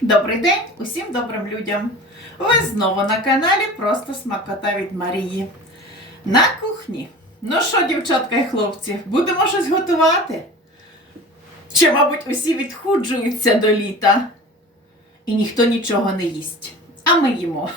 Добрий день усім добрим людям! Ви знову на каналі Просто Смакота від Марії. На кухні. Ну що, дівчатка і хлопці, будемо щось готувати? Чи, мабуть, усі відхуджуються до літа, і ніхто нічого не їсть. А ми їмо.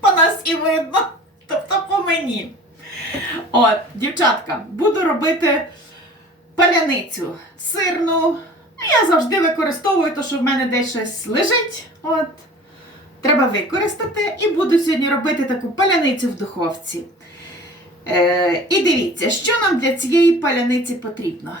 По нас і видно, тобто по мені. От, дівчатка, буду робити паляницю сирну. Ну, Я завжди використовую те, що в мене десь щось лежить. От. Треба використати і буду сьогодні робити таку паляницю в духовці. Е, і дивіться, що нам для цієї паляниці потрібно: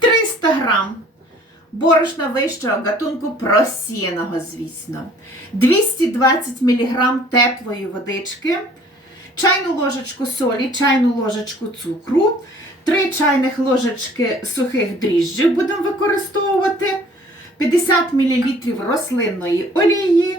300 грам борошна вищого гатунку просіяного, звісно, 220 мг теплої водички, чайну ложечку солі, чайну ложечку цукру, 3 чайних ложечки сухих дріжджів будемо використовувати, 50 мл рослинної олії.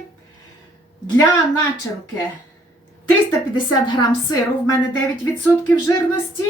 Для начинки 350 грам сиру, в мене 9% жирності.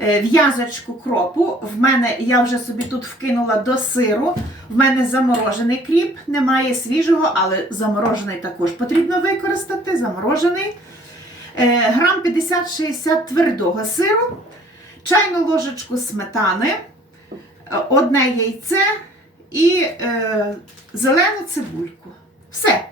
Е, В'язочку кропу. В мене я вже собі тут вкинула до сиру. В мене заморожений кріп, немає свіжого, але заморожений також потрібно використати. Заморожений. Е, Грам 50-60 твердого сиру, чайну ложечку сметани, одне яйце і е, зелену цибульку. Все.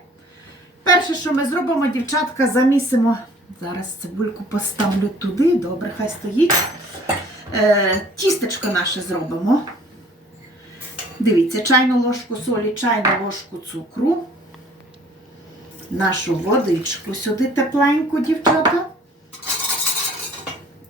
Перше, що ми зробимо, дівчатка, замісимо. Зараз цибульку поставлю туди, добре, хай стоїть. Е, тістечко наше зробимо. Дивіться, чайну ложку солі, чайну ложку цукру. Нашу водичку сюди тепленьку, дівчата.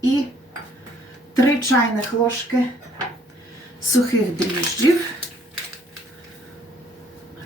І три чайних ложки сухих дріжджів.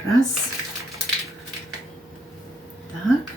Раз. Так.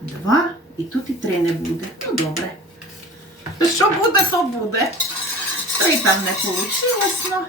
Два. І тут і три не буде. Ну, добре. Що буде, то буде. Три там не вийшло. Ну.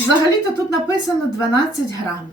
Взагалі-то тут написано 12 грам.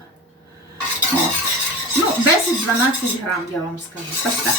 От. Ну, 10-12 грам, я вам скажу. Так, так.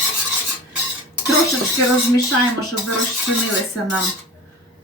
Трошечки розмішаємо, щоб розчинилися нам.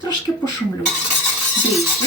Трошки пошумлю. Більше.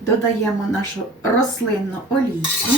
Додаємо нашу рослинну олійку.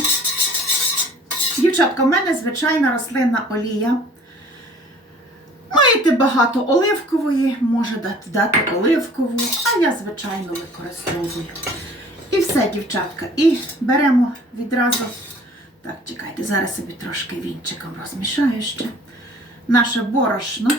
Дівчатка, в мене звичайна рослинна олія. Маєте багато оливкової, може дати оливкову, а я, звичайно, використовую. І все, дівчатка. І беремо відразу. Так, чекайте, зараз собі трошки вінчиком розмішаю ще. Наше борошно.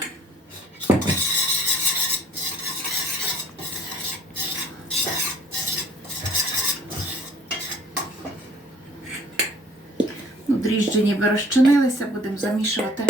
Ну, дріжджі ніби розчинилися, будемо замішувати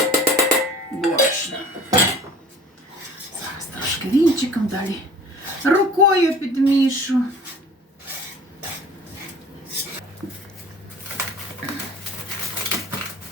борошно. Зараз трошки вінчиком далі. Рукою підмішу.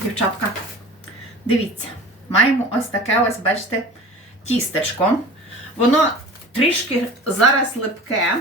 Дівчатка, дивіться, маємо ось таке ось, бачите, тістечко. Воно трішки зараз липке,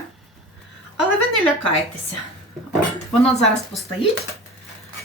але ви не лякайтеся. От, воно зараз постоїть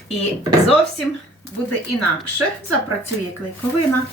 і зовсім буде інакше. Запрацює клейковина.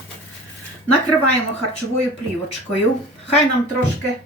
Накриваємо харчовою плівочкою. Хай нам трошки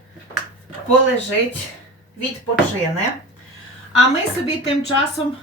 полежить, відпочине. А ми собі тим часом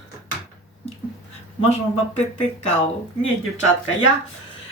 можемо пити каву. Ні, дівчатка, я,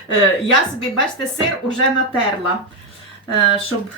е, я собі, бачите, сир уже натерла, е, щоб,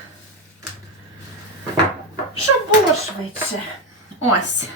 щоб було швидше. Ось.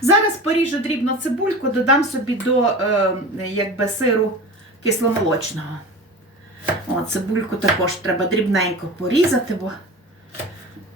Зараз поріжу дрібно цибульку, додам собі до е, якби, сиру кисломолочного. О, цибульку також треба дрібненько порізати, бо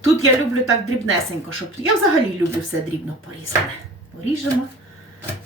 тут я люблю так дрібнесенько, щоб. Я взагалі люблю все дрібно порізане. Поріжемо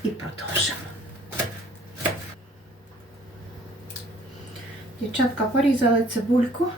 і продовжимо. Дівчатка, порізали цибульку.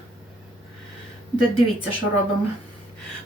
Дивіться, що робимо.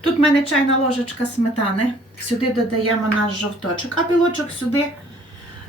Тут в мене чайна ложечка сметани. Сюди додаємо наш жовточок, а білочок сюди.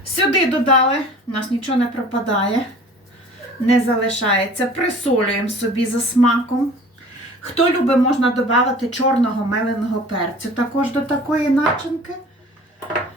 Сюди додали, у нас нічого не пропадає, не залишається. Присолюємо собі за смаком. Хто любить, можна додати чорного меленого перцю. Також до такої начинки на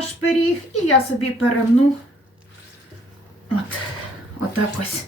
наш пиріг. І я собі перемну. От, отак ось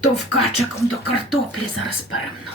товкачиком до картоплі зараз перемну.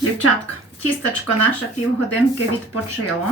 Дівчатка, тістечко наше півгодинки відпочило.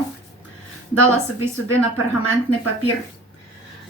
Дала собі сюди на пергаментний папір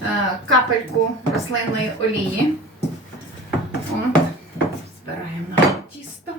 е, капельку рослинної олії. От. Збираємо наше тісто.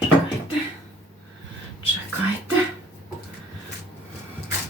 Чекайте. Чекайте.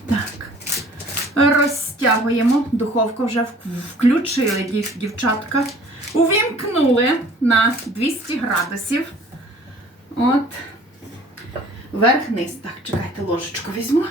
Так. Розтягуємо. Духовку вже включили дів- дівчатка. Увімкнули на 200 градусів. От. Верх-низ. Так, чекайте, ложечку візьму.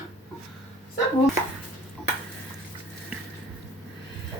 Забув.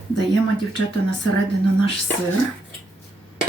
Даємо, дівчата, на середину наш сир.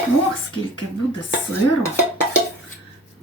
Ох, скільки буде сиру.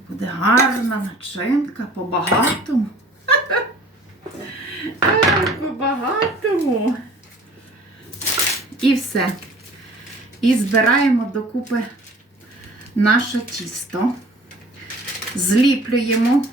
Буде гарна начинка по-багатому. По-багатому. І все. І збираємо докупи наше тісто. Зліплюємо,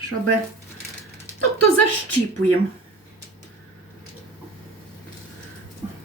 щоб. Тобто защіпуємо.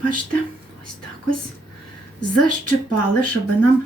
Бачите, ось так ось. Защипали, щоб нам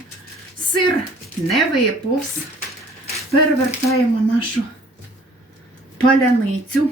сир не виповз. Перевертаємо нашу паляницю.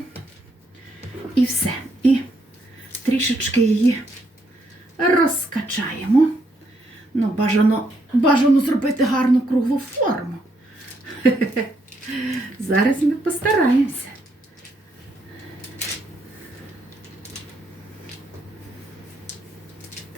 І все. І трішечки її розкачаємо. Ну, бажано, бажано зробити гарну круглу форму. Зараз ми постараємося.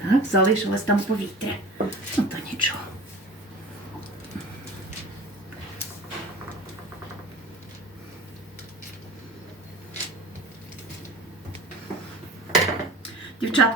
Так, залишилось там повітря. Ну, то нічого.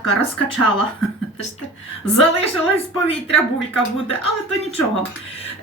Дівчатка розкачала. Залишилось повітря, булька буде, але то нічого.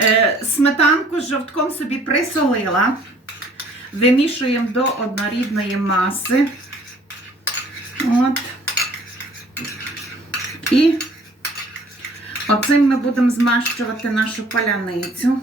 Е, сметанку з жовтком собі присолила. Вимішуємо до однорідної маси. От. І оцим ми будемо змащувати нашу паляницю.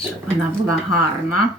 Щоб вона була гарна.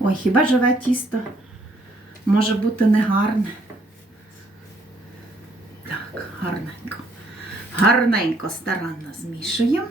Ой, хіба живе тісто може бути негарне? Так, гарненько. Гарненько, старанно змішуємо.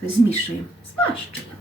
Тобто Змішуємо, змащуємо.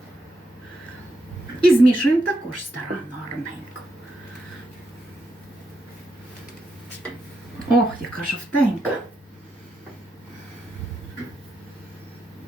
І змішуємо також старанно, гарненько. Ох, яка жовтенька.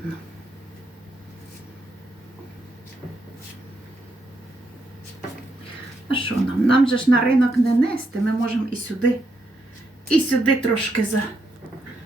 Ну. А що нам? Же ж на ринок не нести. Ми можемо і сюди, і сюди трошки за.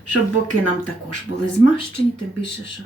Щоб боки нам також були змащені, тим більше, що,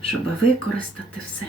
щоб використати все.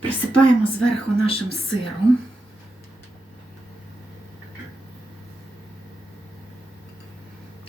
Присипаємо зверху нашим сиром.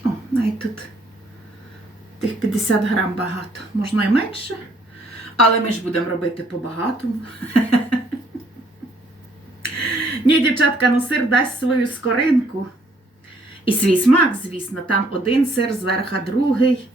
О, навіть тут тих 50 грам багато. Можна і менше. Але ми ж будемо робити по-багатому. Ні, дівчатка, ну сир дасть свою скоринку. І свій смак, звісно, там один сир, зверху другий.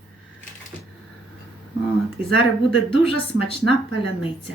От, і зараз буде дуже смачна паляниця.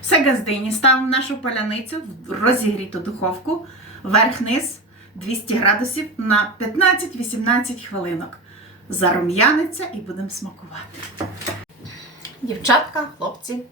Все газдині. Ставимо нашу паляницю в розігріту духовку, верх-низ 200 градусів на 15-18 хвилинок. Зарум'яниться і будемо смакувати. Дівчатка, хлопці,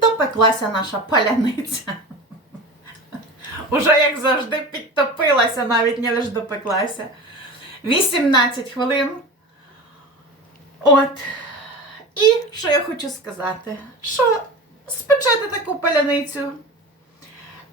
допеклася наша паляниця. Уже, як завжди, підтопилася, навіть не лише допеклася. 18 хвилин. От. І що я хочу сказати? Що спечете таку паляницю.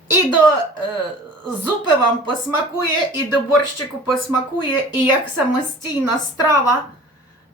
І до е, зупи вам посмакує, і до борщику посмакує, і як самостійна страва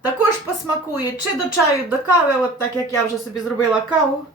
також посмакує. Чи до чаю, до кави, от так як я вже собі зробила каву,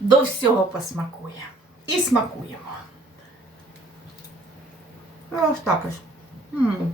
до всього посмакує. І смакуємо. Ось так ось. М.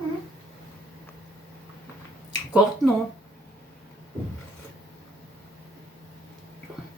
М. Ковтну.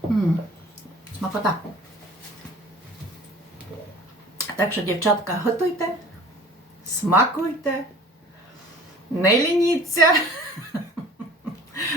М. Смакота. Так що, дівчатка, готуйте, смакуйте, не лініться.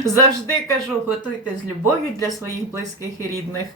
Завжди кажу, готуйте з любов'ю для своїх близьких і рідних.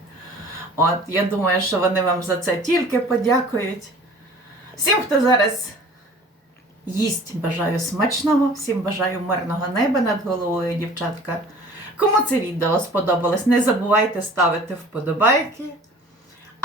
От, я думаю, що вони вам за це тільки подякують. Всім, хто зараз їсть, бажаю смачного, всім бажаю мирного неба над головою, дівчатка. Кому це відео сподобалось, не забувайте ставити вподобайки.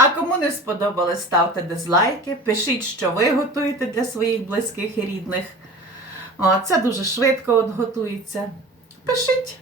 А кому не сподобалось, ставте дизлайки, пишіть, що ви готуєте для своїх близьких і рідних. О, це дуже швидко от готується. Пишіть.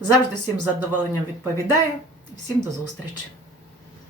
Завжди всім задоволенням відповідаю. Всім до зустрічі!